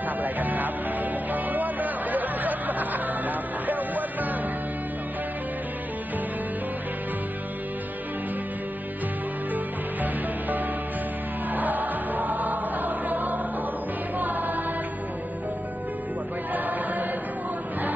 มาทำอะไรกันครับอ้วนมากอ้วนมากครับแค่อ้วนมากพี่บอลไว้ก่อน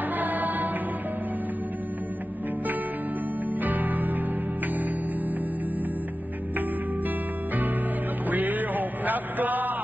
วีหกนักกล้า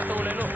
ประตูเลยลูก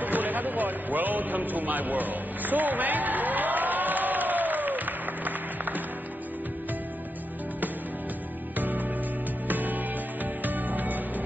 ประตูเลยครับทุกคน Welcome to my world. สู้ไหม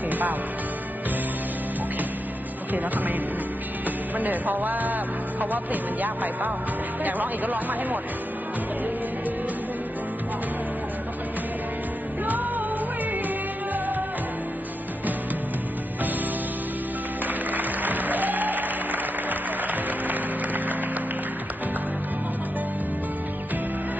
ถึงเปล่า โอเค โอเคแล้วทำไมอย่างนั้นอะมันเหนื่อยเพราะว่า เพราะว่าเพลงมันยากไปเปล่า อยากร้องอีกก็ร้องมาให้หมด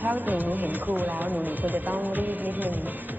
ถ้าหนูเห็นครูแล้วหนูหนูควรจะต้องรีบนิดนึง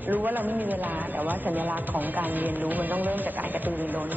รู้ว่าเราไม่มีเวลา แต่ว่าสัญลักษณ์ของการเรียนรู้มันต้องเริ่มจากการกระตือรือร้น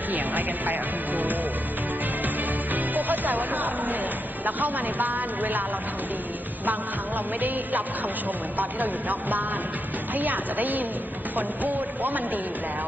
เถียงอะไรกันไปกับคุณครูครูเข้าใจว่าทุกคนเหนื่อยแล้วเข้ามาในบ้านเวลาเราทำดี บางครั้งเราไม่ได้รับคำชมเหมือนตอนที่เราอยู่นอกบ้าน ถ้าอยากจะได้ยินคนพูดว่ามันดีอยู่แล้ว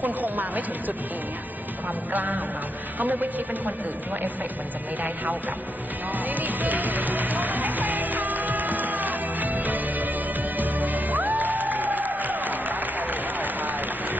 คุณคงมาไม่ถึงจุดนี้อะ ความกล้าของเราเพราะมุกไปคิดเป็นคนอื่นที่ว่าเอฟเฟกต์มันจะไม่ได้เท่ากับ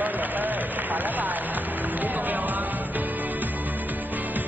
ต้นกับเต้ยฝันและบาย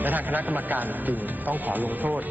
และทางคณะกรรมการจึงต้องขอลงโทษ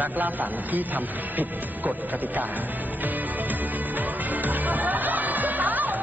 นักล่าฝันที่ทำผิดกฎกติกา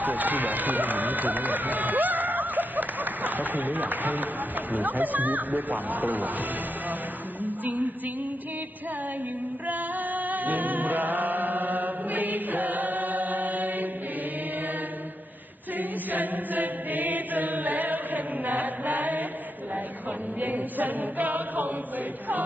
เกิดคือบอกคือหนูไม่คือไม่อยากให้ทำก็คือไม่อยากให้หนูใช้ชีวิตด้วยความกลัวจริงๆที่เธอยังรักยิ่งรักไม่เคยเปลี่ยนถึงฉันจะ อย่างฉันก็คงจะขอ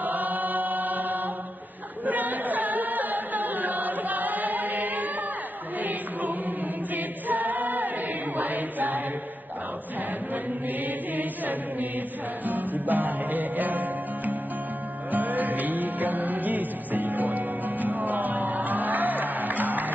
รักเธอตลอดไปให้คุ้มที่เธอได้ไว้ใจตอบแทนวันนี้ที่ฉันมีเธอที่บ้านเอเอฟมีกัน24คน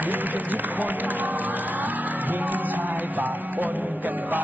มีกันทุกคนหญิงชายปะปนกันไป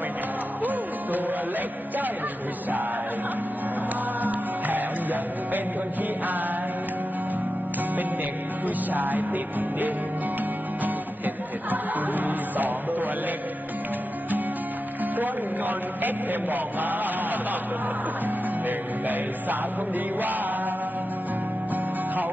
ตัวเดียวเองตัวเล็กจ้อยผู้ชาย แถมยังเป็นคนที่อาย เป็นเด็กผู้ชายติดดินเห็ดเห็ดมีสองตัวเล็กก้นงอนเอ็กเอ็มบอกมาหนึ่งในสามคนดีว่า เขา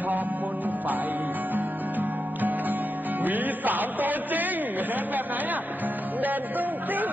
ชอบพ่นไฟมีสามตัวจริงแบบไหนอะ เดินตุ้งติ้ง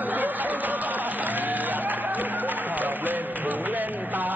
ชอบเล่นหูเล่นตา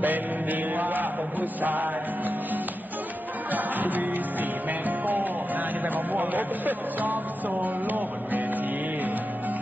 เป็นดีว่าของผู้ชายมีสีแมงโก้อ่านี่เป็นมะม่วงชอบโซโล่บนเวที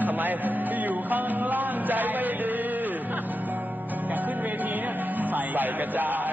ทำไมที่อยู่ข้างล่างใจไม่ดีอยากขึ้นเวทีเนี่ยใส่ใส่กระจาย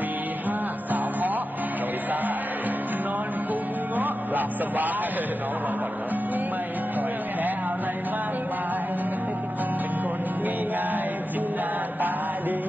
วีห้าสาวเพาะน้องลิซ่า หลับสบายน้องร้องก่อนนะไม่ค่อยแค่อะไรมากมายเป็นคนง่ายๆที่หน้าตาดี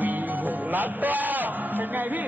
วีหกนัดก็เป็นไงพี่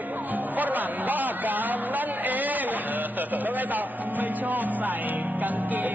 ฝรั่งบ้ากามนั่นเองแล้วไงต่อไม่ชอบใส่กางเกง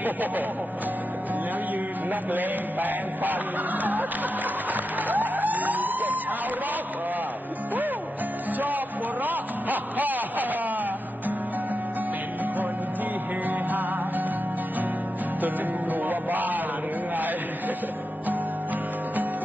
แล้วยืดนักเลงแปลงฟัน จนรู้ว่าบ้าหรือไง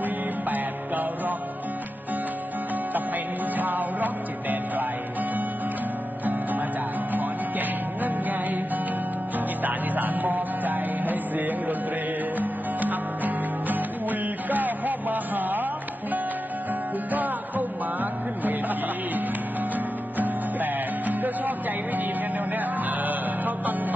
วีแปดก็ร็อกแต่เป็นชาวร็อกจิตแดนไกล มาจากขอนแก่นนั่นไงอีสานอีสานมอบ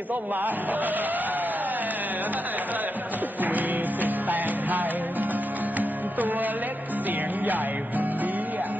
ม่มีส้มมามีสิทธิ์แต่งไทย ตัวเล็กเสียงใหญ่คนดีอะ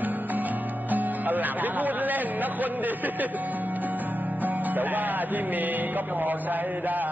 หลังที่พูดเล่นนะคนดี แต่ว่าที่มีก็พอใช้ได้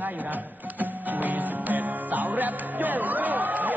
ได้อยู่นะ มีสิบเอ็ดสาวแรปโยโย่โย่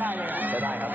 ได้เลยจะได้ครับ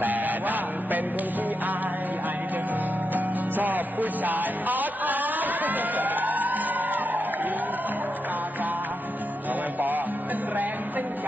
แต่ว่าเป็นคนที่อายอายนิดนึงชอบผู้ชาย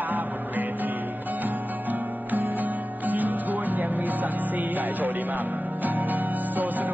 าบนเวทียิ่งชวนยังมีสักสีใช่โชว์ดีมากโชว์สนุก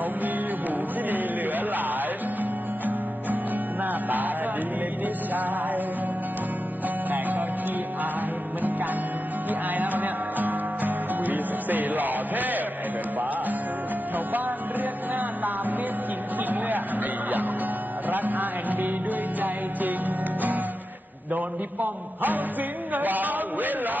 ป้อมเข้าสิงเลยวางเวลา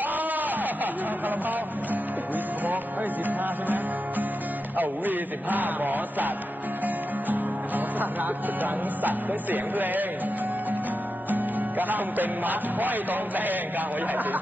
คาราบาววีสิบหกเฮ้ยสิบห้าใช่ไหมเอาวีสิบห้าหมอสัตว์หมอสัตว์รักสังสัตว์ด้วยเสียงเพลงกล้ามเป็นมัดห้อยตรงแดงกลางหัวใหญ่จริง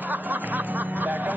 แต่ก็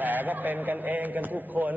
แต่ก็เป็นกันเองกันทุกคน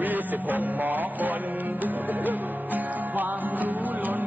วีสิบหกหมอคน ความรู้ล้น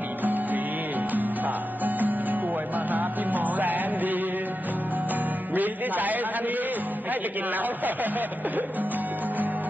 แสนดีวีที่ใจทันทีให้ไปกินน้ำ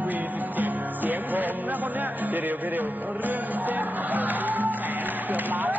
วีสิบเจ็ดเสียงผมนะคนเนี้ยพี่ริวพี่ริวเรื่องเต้นแสนเกือบล้าน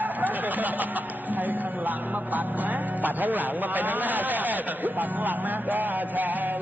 ให้ข้างหลังมาปัดไหมปัดข้างหลังมาเป็นข้างหน้าแทนปัดข้างหลังนะก็แทน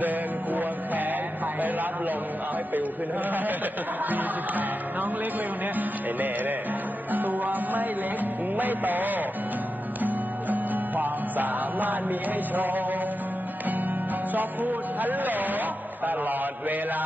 เดินควงแขนไปรับลมเอาให้ปิวขึ้นปีสิบแปดน้องเล็กเร็วเนี้ยไอ้เน่เน่ตัวไม่เล็ก ไม่โต ความสามารถมีให้โชว์ชอบพูดฮัลโหลตลอดเวลา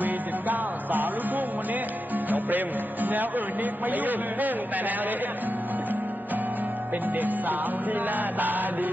วีสิบเก้าสาวลูกทุ่งวันนี้ น้องปริมแนวอื่นนี่ไม่ยุ่งพุ่งแต่แนวนี้เป็นเด็กสาวที่หน้าตาดี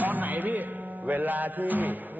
ตอนไหนพี่ เวลาที่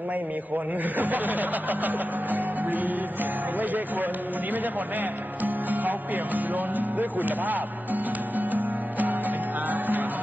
ไม่มีคนวีไม่ใช่คน วันนี้ไม่ใช่คนแน่ เขาเปรียบล้นด้วยคุณภาพเป็นอา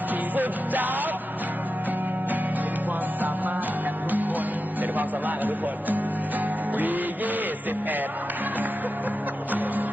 ชีพสุดจ้าบเป็นความสามารถกันทุกคน เป็นความสามารถกันทุกคนวียี่สิบเอ็ด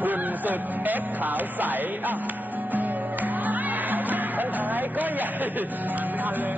คุณสุดเอฟขาวใสอะทันท้ายก็ใหญ่ไม่ทันเลย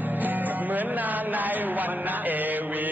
เหมือนนางในวันนาเอวี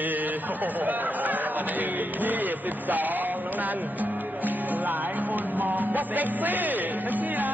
วันที่ยี่สิบสองน้องนั้น หลายคนมองว่าเซ็กซี่เซ็กซี่นะ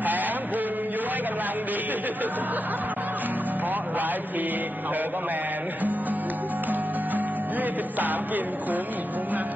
แถมพุงย้วย กำลังดี เพราะหลายทีเธอก็แมนยี่สิบสามกินคุ้มคุ้มนะ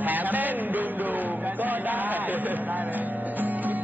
แถมเต้นดูดูก็ได้ได้เลย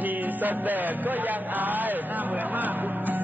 ทีเสด็จก็ยังอายหน้าเหมือนมาก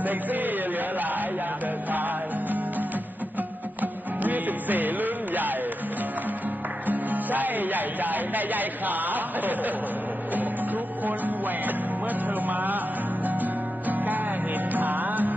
เซ็กซี่เหลือหลายอย่างเดินชายยี่สิบสี่รุ่นใหญ่ ใช่ใหญ่ใจแต่ใหญ่ขา ทุกคนแหวกเมื่อเธอมา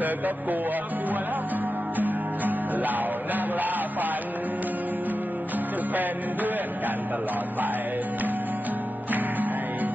อก็กลัวกลัวแล้วเหล่านักล่าฝัน จะเป็นเพื่อนกันตลอดไป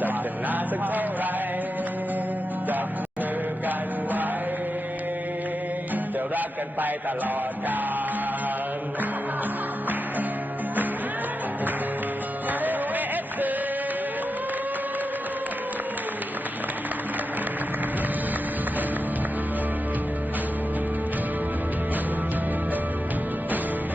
จะชนะสักเท่าไรจับมือกันไว้ จะรักกันไปตลอดกาล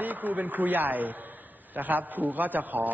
ที่ครูเป็นครูใหญ่นะครับ ครูก็จะขอ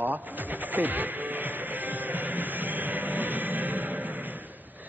ปิด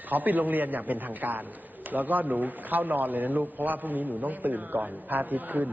ขอปิดโรงเรียนอย่างเป็นทางการ แล้วก็หนูเข้านอนเลยนะลูก เพราะว่าพรุ่งนี้หนูต้องตื่นก่อนพระอาทิตย์ขึ้น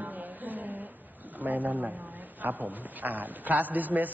ไม่นั่นนะครับผมอ่าคลาส dismiss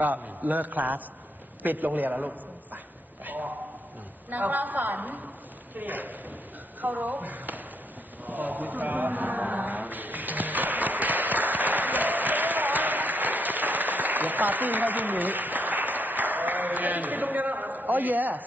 ก็เลิกคลาส ปิดโรงเรียนแล้วลูก ไปนักเราฝันเคารพ เดี๋ยวปา ร์ตี้ครับพรุ่งนี้โอ้ย yes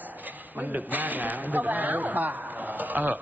มันดึกมากนะ ดึกมากลูกป่ะเออ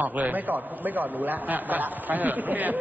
ออกเลยไม่กอดไม่กอดหนูแล้วอะไปไปเถอะเนี่ย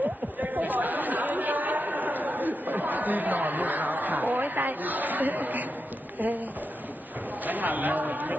รีบนอนลูกเท้าขาดโอ้ยตายเออไม่ทันแล้วเดี๋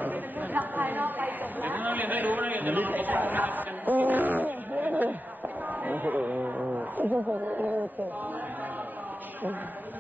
ยวนักเรียนได้รู้นักเรียนจะรู้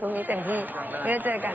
พรุ่งนี้เต็มที่ไม่ได้เจอกัน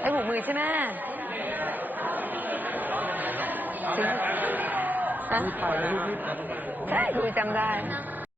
ไอ้หูมือใช่ไหมจริงฮะใช่คุยจำได้